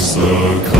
is the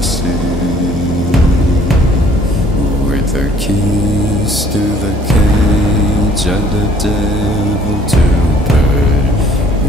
dancing with her keys to the cage and the devil to pay.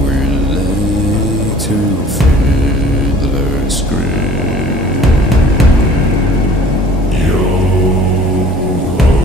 We're late to fiddler's grave.